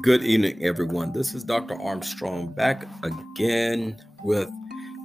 Good evening, everyone. This is Dr. Armstrong back again with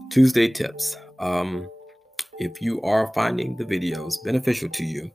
Tuesday tips. Um, if you are finding the videos beneficial to you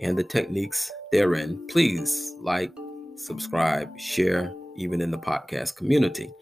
and the techniques therein, please like, subscribe, share, even in the podcast community.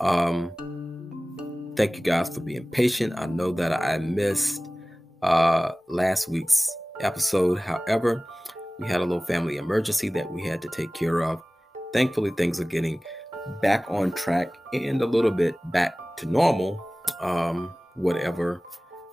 Um, thank you guys for being patient. I know that I missed uh, last week's episode. However, we had a little family emergency that we had to take care of. Thankfully things are getting back on track and a little bit back to normal um, whatever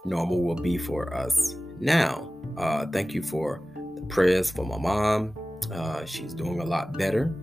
normal will be for us. Now uh, thank you for the prayers for my mom. Uh, she's doing a lot better.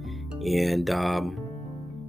And um,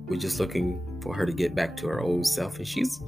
we're just looking for her to get back to her old self. And she's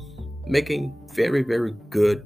making very very good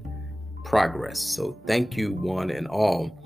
progress. So thank you one and all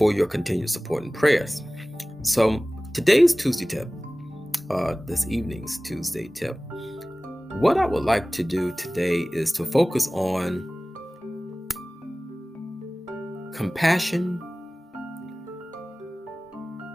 for your continued support and prayers so Today's Tuesday tip, uh, this evening's Tuesday tip, what I would like to do today is to focus on compassion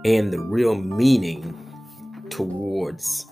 and the real meaning towards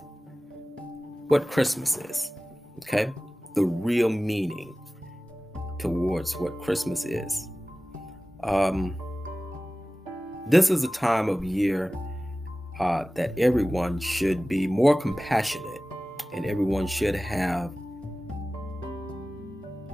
what Christmas is. Okay? The real meaning towards what Christmas is. Um, this is a time of year uh, that everyone should be more compassionate and everyone should have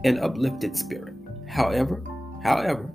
an uplifted spirit. However, however,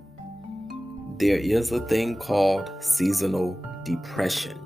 there is a thing called seasonal depression.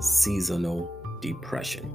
Seasonal depression.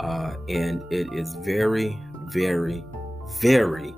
Uh, and it is very, very, very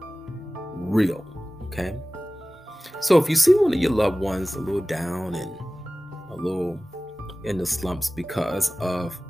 real. Okay. So if you see one of your loved ones a little down and a little in the slumps because of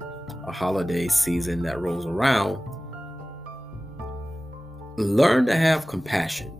a holiday season that rolls around, learn to have compassion.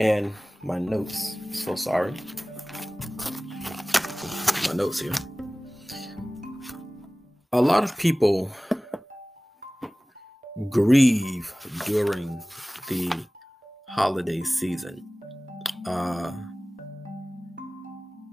And my notes, so sorry. My notes here. A lot of people grieve during the holiday season. Uh,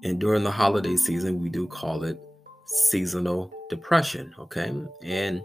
and during the holiday season, we do call it seasonal depression. Okay. And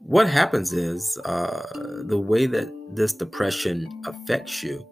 what happens is uh, the way that this depression affects you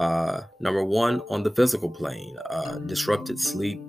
uh, number one, on the physical plane, uh, disrupted sleep,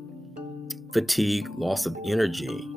fatigue, loss of energy,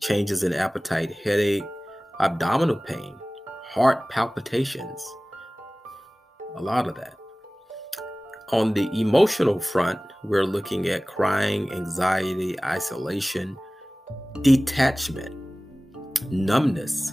changes in appetite, headache, abdominal pain, heart palpitations, a lot of that. On the emotional front, we're looking at crying, anxiety, isolation, detachment, numbness,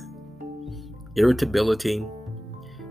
irritability,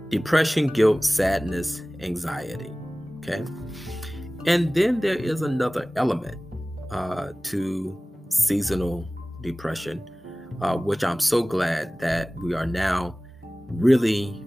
depression, guilt, sadness, anxiety. Okay. And then there is another element uh, to seasonal depression, uh, which I'm so glad that we are now really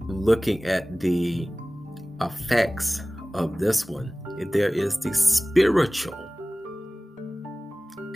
looking at the effects of this one, there is the spiritual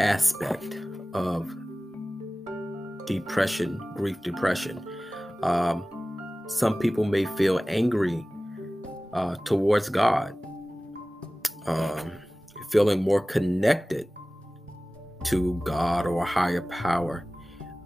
aspect of depression, grief, depression. Um, some people may feel angry uh, towards God, um, feeling more connected to God or a higher power.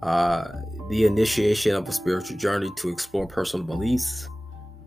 Uh, the initiation of a spiritual journey to explore personal beliefs,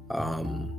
um,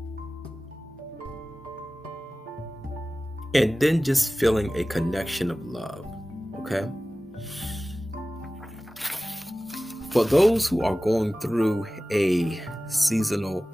and then just feeling a connection of love. Okay. For those who are going through a seasonal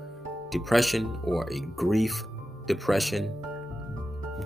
depression or a grief depression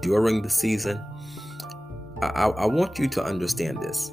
during the season, I, I want you to understand this.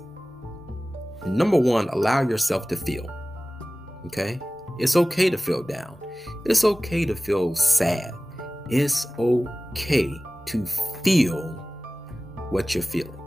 Number one, allow yourself to feel. Okay? It's okay to feel down. It's okay to feel sad. It's okay to feel what you're feeling.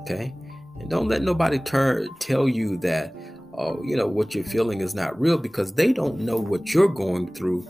Okay? And don't let nobody turn tell you that oh, you know, what you're feeling is not real because they don't know what you're going through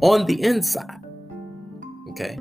on the inside. Okay?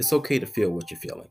It's okay to feel what you're feeling.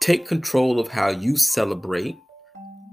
Take control of how you celebrate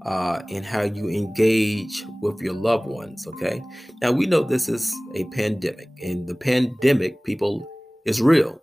uh, in how you engage with your loved ones. Okay. Now we know this is a pandemic, and the pandemic, people, is real.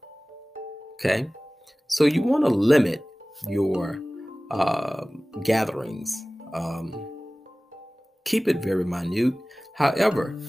Okay. So you want to limit your uh, gatherings. Um, keep it very minute. However,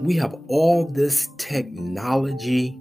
we have all this technology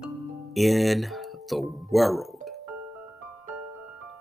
in the world.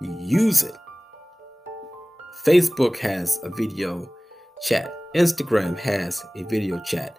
Use it. Facebook has a video chat. Instagram has a video chat.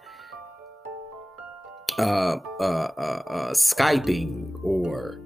Uh, uh, uh, uh, Skyping or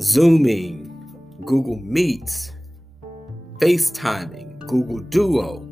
Zooming, Google Meets, FaceTiming, Google Duo.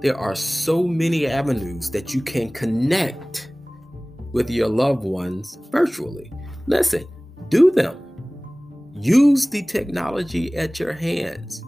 There are so many avenues that you can connect with your loved ones virtually. Listen, do them. Use the technology at your hands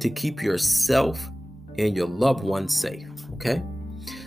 to keep yourself and your loved ones safe. Okay?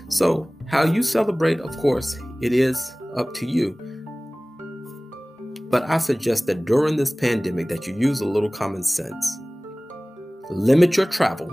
So, how you celebrate, of course, it is up to you. But I suggest that during this pandemic that you use a little common sense. Limit your travel.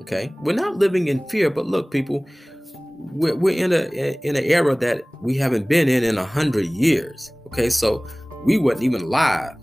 Okay? We're not living in fear, but look, people, we're, we're in a in an era that we haven't been in in a hundred years. Okay, so we weren't even live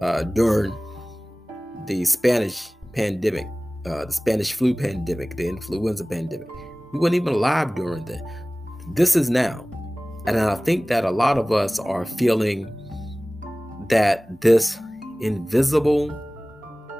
uh, during the Spanish pandemic, uh, the Spanish flu pandemic, the influenza pandemic. We weren't even alive during that. This is now. And I think that a lot of us are feeling that this invisible,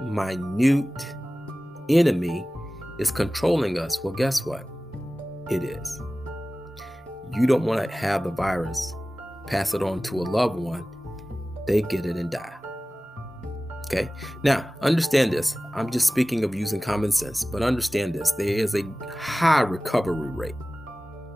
minute enemy is controlling us. Well, guess what? It is. You don't want to have the virus, pass it on to a loved one, they get it and die. Okay. Now, understand this. I'm just speaking of using common sense, but understand this. There is a high recovery rate.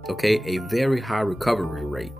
Okay. A very high recovery rate.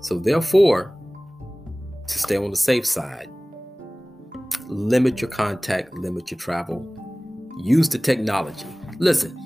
So, therefore, to stay on the safe side, limit your contact, limit your travel, use the technology. Listen,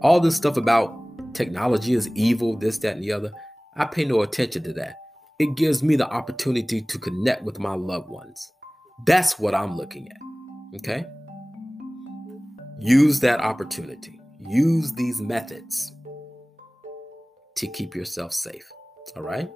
all this stuff about technology is evil, this, that, and the other, I pay no attention to that. It gives me the opportunity to connect with my loved ones. That's what I'm looking at. Okay? Use that opportunity. Use these methods to keep yourself safe. All right?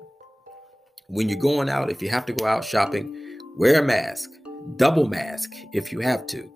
When you're going out, if you have to go out shopping, wear a mask, double mask if you have to.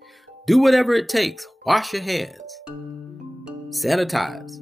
Do whatever it takes. Wash your hands, sanitize,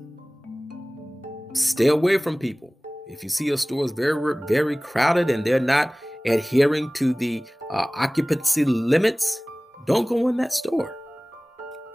stay away from people. If you see a store is very, very crowded and they're not adhering to the uh, occupancy limits, don't go in that store.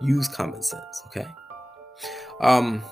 Use common sense, okay? Um,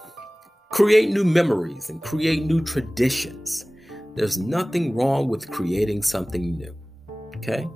create new memories and create new traditions. There's nothing wrong with creating something new, okay?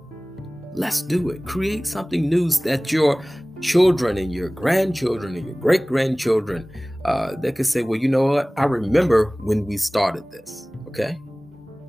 Let's do it. Create something new that your children and your grandchildren and your great grandchildren uh, they could say, well, you know what? I remember when we started this, okay?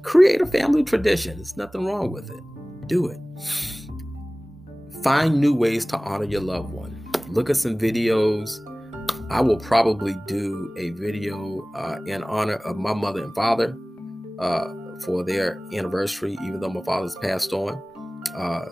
Create a family tradition. There's nothing wrong with it. Do it. Find new ways to honor your loved one. Look at some videos. I will probably do a video uh, in honor of my mother and father uh, for their anniversary, even though my father's passed on. Uh,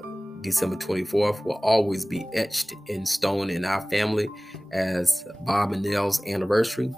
December 24th will always be etched in stone in our family as Bob and Nell's anniversary,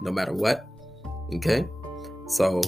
no matter what. Okay. So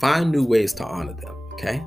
find new ways to honor them. Okay.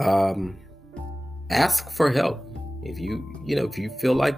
Um, ask for help if you you know if you feel like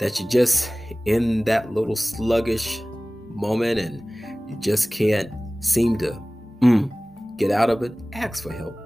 that you're just in that little sluggish moment and you just can't seem to mm, get out of it ask for help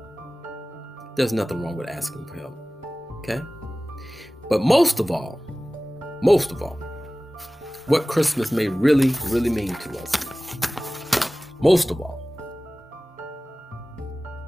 there's nothing wrong with asking for help okay but most of all most of all what christmas may really really mean to us most of all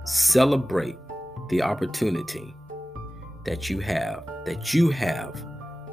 celebrate the opportunity that you have, that you have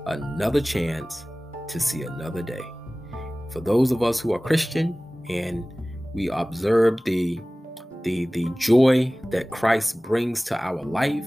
another chance to see another day. For those of us who are Christian and we observe the the the joy that Christ brings to our life,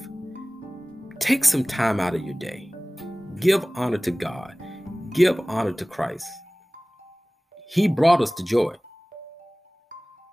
take some time out of your day. Give honor to God. Give honor to Christ. He brought us to joy.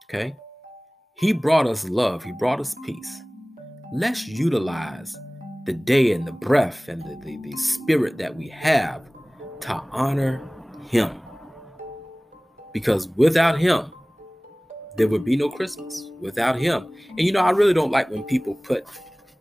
Okay? He brought us love. He brought us peace. Let's utilize the day and the breath and the, the, the spirit that we have to honor him. Because without him, there would be no Christmas without him. And you know, I really don't like when people put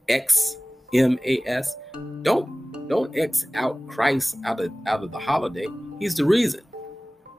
X M A S. Don't don't X out Christ out of out of the holiday. He's the reason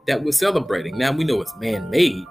that we're celebrating. Now we know it's man-made,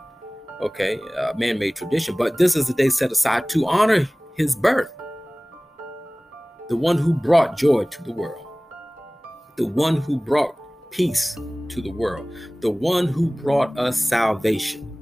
okay, uh, man-made tradition, but this is a day set aside to honor his birth. The one who brought joy to the world. The one who brought peace to the world. The one who brought us salvation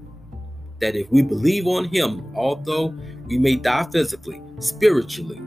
that if we believe on him, although we may die physically, spiritually,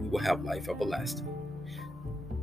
we will have life everlasting.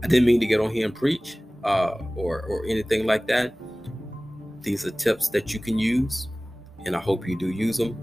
I didn't mean to get on here and preach uh, or, or anything like that. These are tips that you can use, and I hope you do use them.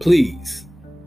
Please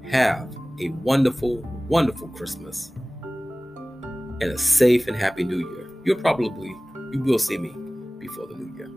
have a wonderful, wonderful Christmas and a safe and happy new year. You'll probably, you will see me before the new year.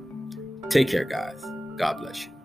Take care, guys. God bless you.